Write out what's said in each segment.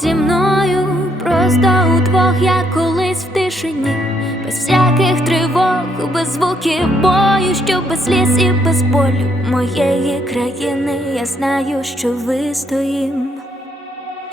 зі мною, просто удвох, як колись в тишині, без всяких тривог, без звуків бою, що без сліз і без болю моєї країни, я знаю, що вистоїм.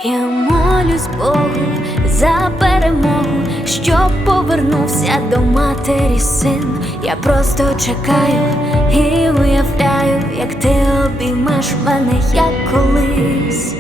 Я молюсь Богу за перемогу, щоб повернувся до матері син. Я просто чекаю і уявляю, як ти обіймеш мене, як колись.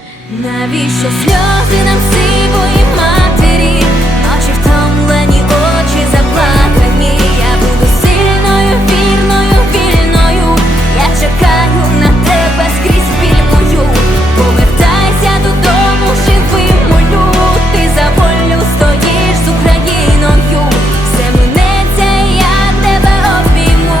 Навіщо сльози нам сивої матері? Ночі втомлені, очі заплакані. Я буду сильною, вірною, вільною. Я чекаю на тебе скрізь біль мою. Повертайся додому, живим молю. Ти за волю стоїш з Україною. Все минеться, я тебе обійму.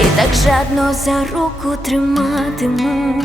І так жадно за руку триматиму.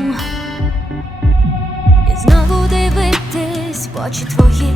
Знову дивитись в очі твої,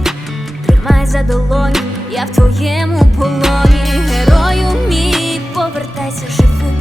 тримай за долоню, я в твоєму полоні, герою мій, повертайся живим,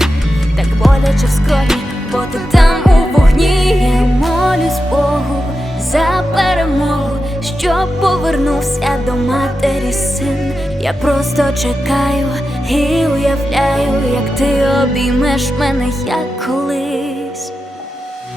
так боляче в скроні, бо ти там у вогні. Я молюсь Богу за перемогу, щоб повернувся до матері син. Я просто чекаю і уявляю, як ти обіймеш мене, як колись.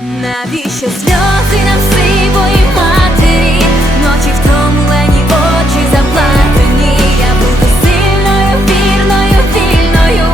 Навіщо сльози нам сивої матері? Ночі втомлені очі заплатені. Я буду сильною, вірною, вільною.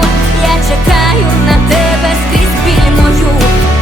Я чекаю на тебе скрізь біль мою.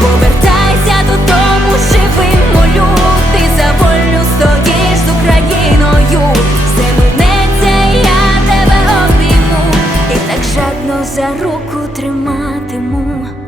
Повертайся додому, живим молю. Ти за волю стоїш з Україною. Все минеться, я тебе обійму. І так жадно за руку триматиму.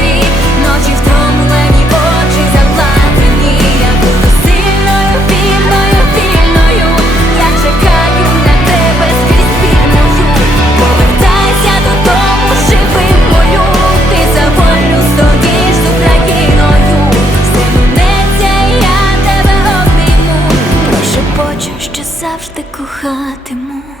кохатиму.